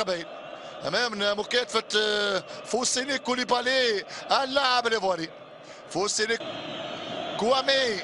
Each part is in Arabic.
القبائل امامنا مكاتفه آه، فوسيني كوليبالي اللاعب الايفواري فوسيني كوامي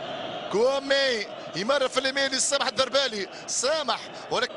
كوامي يمر في اليمين لسامح الدربالي. سامح ولكن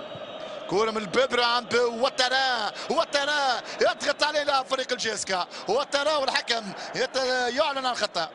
كرة من الببرة عند وترا وترا يضغط عليه لاعب فريق الجيسكا. وترا والحكم يعلن عن خطأ.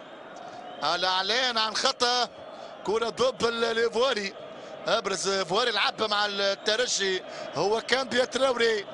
الإعلان عن خطأ كرة ضد الايفواري أبرز فواري لعب مع الترجي هو كان بيتراوري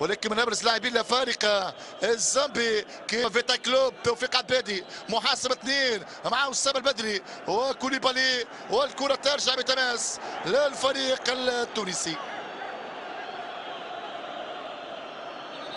ولكن من أبرز لاعبين الافارقه الزامبي كي فيتا كلوب توفيق عبادي محاسب اثنين معه اسامه البدري وكوليبالي والكرة ترجع بتماس للفريق التونسي.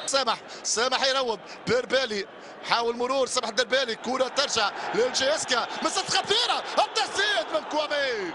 سامح سامح يروب بيربالي حاول مرور سامح الدربالي كرة ترجع للجيسكا مسات خطيرة التسديد من كوامي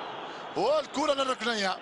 والكرة للركنية.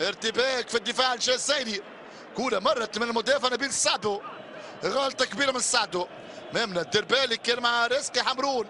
ارتباك في الدفاع الجزائري كرة مرت من المدافع نبيل سعدو. غلطة كبيرة من سعدو. ممنا الدربالي كان مع رزقي حمرون.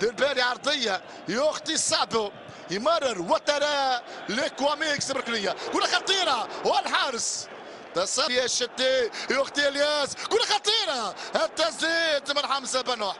دربالي عرضية. يخطي سعدو. يمرر وترى لكوامي يكسب ركنية كرة خطيرة. والحارس. تصدي الشتي يخطي إلياس. كرة خطيرة. التسديد من حمزة بنوح.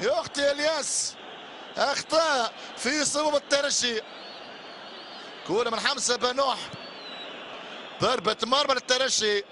يخطي إلياس. أخطاء في صوب الترجي. كرة من حمزة بنوح. ضربة مرمى للترجي.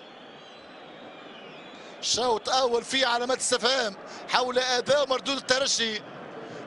شوط أول فيه علامات استفهام حول أداء مردود الترجي.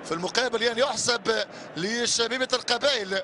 في المقابل يعني يحسب لشبيبة القبائل.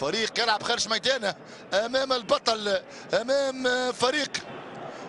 فريق يلعب خارج ميدانه أمام البطل أمام فريق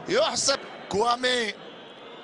يحسب كوامي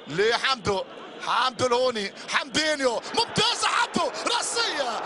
لحمدو. حمدو الهوني حمدينيو ممتازة حمدو راسية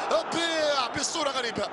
بصورة غريبة.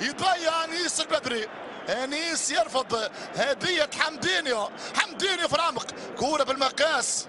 يضيع انيس البدري. انيس يرفض هدية حمدينيو. حمدينيو في العمق. كورة بالمقاس.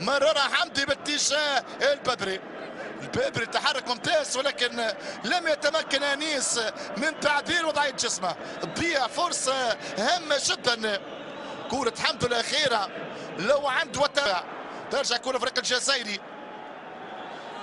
مررها حمدي باتجاه البدري. البدري تحرك ممتاز ولكن لم يتمكن انيس من تعديل وضعية جسمه تضيع فرصة هامة جدا. كورة حمدو الأخيرة. لو عند وتابع ترجع كورة فريق الجزائري.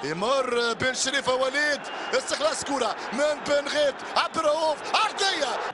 يمر بن شريفة وليد. استخلاص كرة من بن غيت عبد الرؤوف عرضية.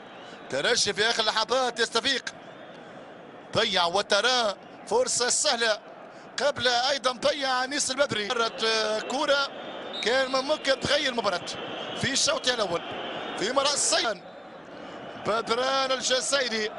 ترجي في اخر لحظات يستفيق. ضيع وترى فرصة سهلة. قبل أيضا ضيع انيس البدري. مرت كرة كان من ممكن تغير المباراة في الشوط الأول في مرأة السيان بدران الجزائري.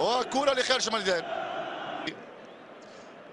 وكرة لخارج الميدان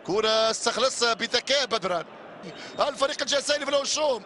كرة استخلصها بذكاء بدران. الفريق الجزائري في الهجوم.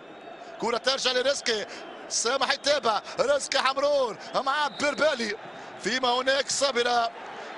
كرة ترجع لرزقي سامح يتابع رزقي حمرون مع بيربالي فيما هناك صابرة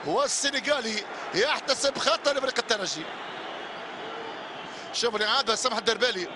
والسنغالي يحتسب خطأ لفريق الترجي شوفوا الإعادة سامح الدربالي.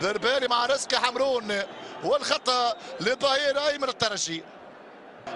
دربالي مع رزقي حمرون والخطأ لظهير أيمن الترجي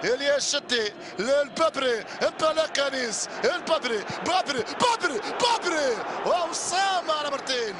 إلياس شتي للبابري انطلاق انيس البابري بابري بابري بابري. واسامه على مرتين.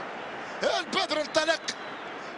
البدر انطلق.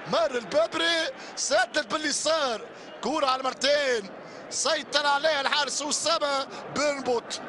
مر البدري سدد باليسار كرة على المرتين سيطر عليها الحارس أسامة بن بوت.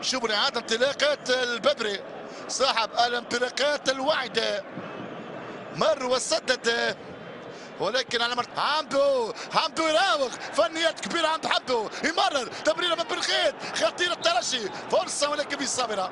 شوفوا إعادة انطلاقات البدري صاحب الانطلاقات الواعدة مر وسدد. ولكن على مرت حمدو حمدو يراوغ. فنيات كبيرة عند حمدو يمرر. تمريره من بالخيط خطير الترجي فرصة ولكن في صابره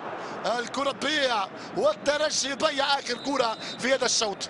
الكرة تضيع. والترجي يضيع آخر كرة في هذا الشوط.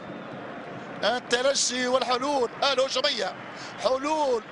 الترجي والحلول. الهجوميه حلول.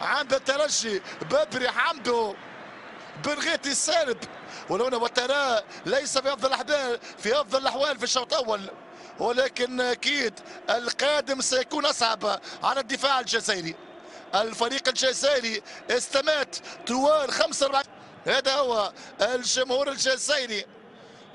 عند الترجي بدري حمدو بن السالب ولو انه وتراه ليس في أفضل الاحوال في أفضل الأحوال في الشوط الأول. ولكن أكيد القادم سيكون أصعب على الدفاع الجزائري. الفريق الجزائري استمات طوال 45 هذا هو الجمهور الجزائري.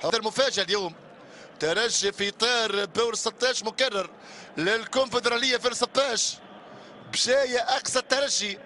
هذا المفاجأة اليوم. ترجي في اطار دور 16 مكرر. للكونفدرالية في 16 بشاية أقصى الترجي.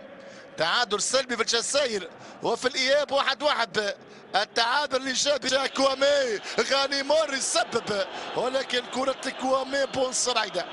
تعادل سلبي في الجزائر وفي الإياب واحد واحد. التعادل الايجابي كوامي. غاني مور يسبب ولكن كرة كوامي بونص بعيدة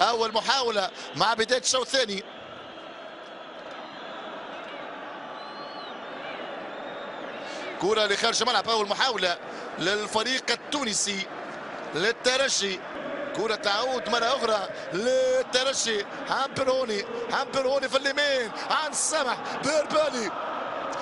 أول محاولة مع بداية الشوط الثاني. كرة لخارج الملعب. أول محاولة للفريق التونسي للترجي. كرة تعود مرة أخرى للترجي حمد هوني هوني في اليمين. عن السمح بيربالي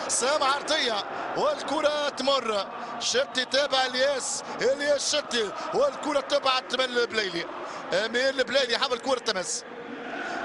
سام عرضيه والكرة تمر. شتي تابع الياس إلياس شتي. والكرة تبعت من البليلي امين البليلي حمل كره تمس.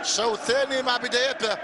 الشوط الثاني مع بداياته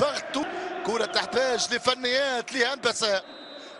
ضغط كرة تحتاج لفنيات لهندسة.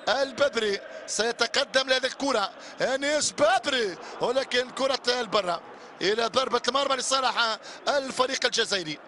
البدري سيتقدم لهذه الكرة. أنيس بدري ولكن كرة البرة إلى ضربة المرمى لصالح الفريق الجزائري.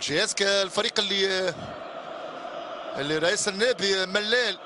جياسكا الفريق اللي اللي رئيس النادي ملال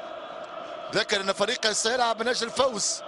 ذكر إن فريقه سيلعب من أجل الفوز.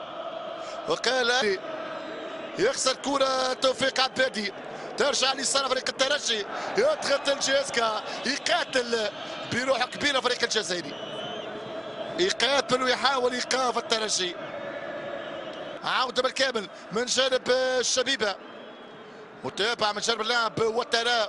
وقال يخسر كرة توفيق عبادي ترجع لصالح فريق الترجي. يضغط الجيسكا يقاتل بروح كبيرة فريق الجزائري. يقاتل ويحاول ايقاف الترجي عودة بالكامل من جانب الشبيبة. متابعة من جانب اللاعب وترى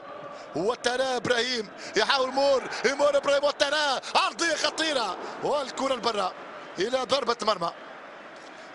وترى إبراهيم يحاول مور يمر إبراهيم وترى. عرضية خطيرة والكرة لبرا إلى ضربة مرمى.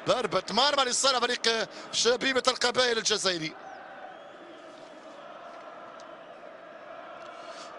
ضربة مرمى لصالح فريق شبيبة القبائل الجزائري.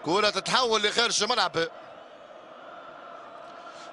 كرة تتحول لخارج الملعب.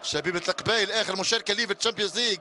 شبيبة القبائل آخر مشاركة ليه في ال Champions League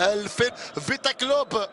2000 فيتا كلوب.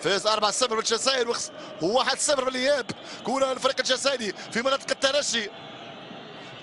فاز 4-0 بالجزائر و1-0 بالإياب. كرة للفريق الجزائري في منطقة الترجي.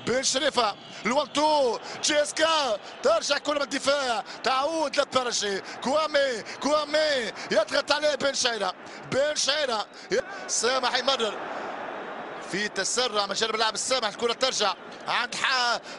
بن شريفة الوانتو جيسكا. ترجع كرة من الدفاع. تعود للترجي. كوامي كوامي. يضغط عليه بن شيرة بن شيرة سامح يمرر. في تسرع من جانب اللاعب السامح الكرة ترجع. عند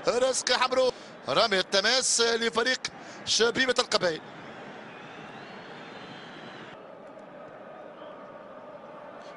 رزق حمرو. رمي التماس لفريق شبيبة القبائل.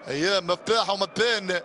أيام مفتاح ومبان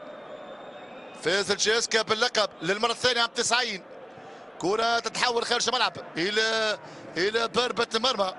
فاز الجيسكا باللقب للمرة الثانية عام 90 كرة تتحول خارج الملعب إلى إلى ضربة مرمى.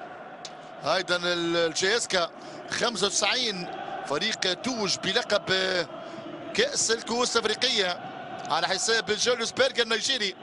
أيضا الجيسكا 95 فريق توج بلقب كأس الكؤوس الأفريقية على حساب جوليوس بيرغ النيجيري.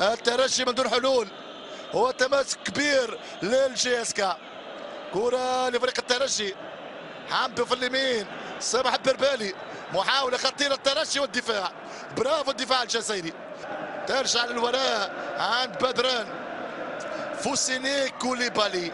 الترجي من دون حلول. هو تماس كبير للجيسكا كرة لفريق الترجي. حمدو في اليمين. سامح البربالي محاولة خطيرة. الترجي والدفاع. برافو الدفاع الجزائري. ترجع للوراء عند بدران. فوسيني كوليبالي.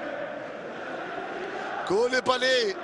كوليبالي.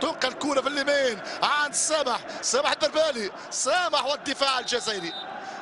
تنقل الكرة في اليمين. عند سامح سامح البربالي سامح والدفاع الجزائري.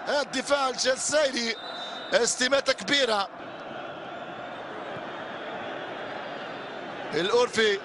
الدفاع الجزائري استماتة كبيرة. الأورفي.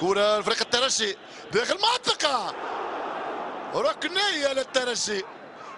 كرة لفريق الترجي داخل المنطقة. ركنية للترجي.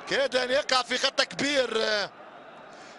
كاد أن يقع في خطأ كبير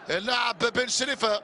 اللاعب بن شريفة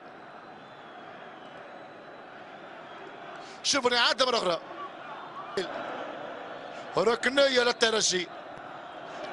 شوفوا إعادة مرة أخرى. ركنية للترجي.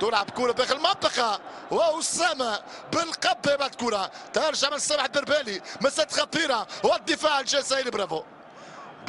تلعب كرة داخل المنطقة. وأسامة بالقبة بعد كرة. ترجع من سامح الدربالي مسات خطيرة والدفاع الجزائري. برافو.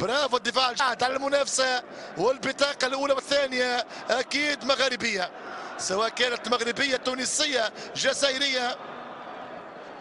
برافو الدفاع على المنافسة والبطاقة الأولى والثانية. أكيد مغاربية سواء كانت مغربية تونسية جزائرية.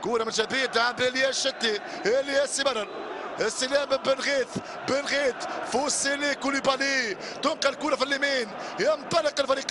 كرة من جديد عند إلياس شتي. إلياس مرر استلام بن غيث. بن غيث فوسيلي كوليبالي تنقل الكرة في اليمين. ينطلق الفريق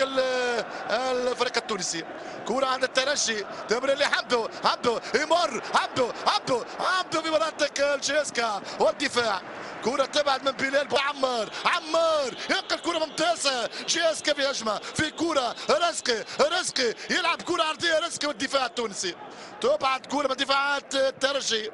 الفريق التونسي. كرة عند الترجي. تمرير لحمدو عبدو يمر عبدو عبدو عبدو في منطقة الجيسكا والدفاع. كرة تبعد من بلال عمار. عمار. ينقل كرة ممتازة. جيسكا في هجمة. في كرة. رزقي. رزقي. يلعب كرة عرضية. رزقي والدفاع التونسي. تبعد كرة من دفاعات الترجي.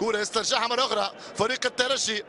كرة يسترجعها مرة أخرى فريق الترجي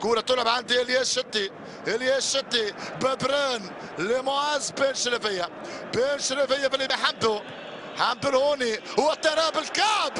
كرة تلعب عند إلياس شتي. إلياس شتي بدران لمعاذ بن شرفية بن شرفية في اللي حمدو الهوني وتراب الكعب.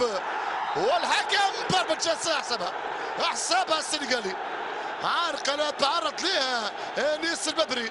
والحكم ضربة جزاء حسبها حسبها السنغالي. عرقلة تعرض لها إنيس البدري.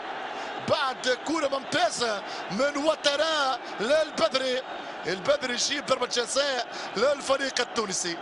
بعد كرة ممتازة من وتراء للبدري. البدري يجيب ضربة جزاء للفريق التونسي.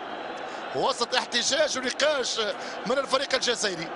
وسط احتجاج ونقاش من الفريق الجزائري.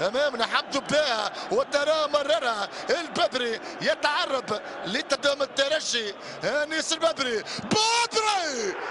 امامنا حمدو بها وترى مررها البدري يتعرض لتقدم الترجي. أنيس البدري بدري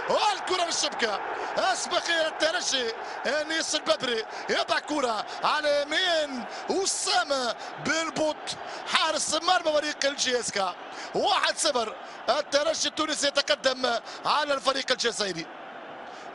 والكرة بالشبكه أسبق الترجي. إنيس البدري يضع كرة على يمين أسامة بالبوت. حارس مرمى فريق الجيسكا 1-0 الترجي التونسي يتقدم على الفريق الجزائري.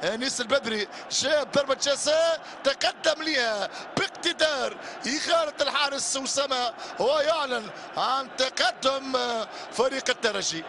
إنيس البدري شاب ضربة جزاء. تقدم لها باقتدار اغاره الحارس أسامة. ويعلن عن تقدم فريق الترجي.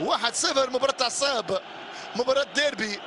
واحد صفر مباراة عصاب مباراة ديربي.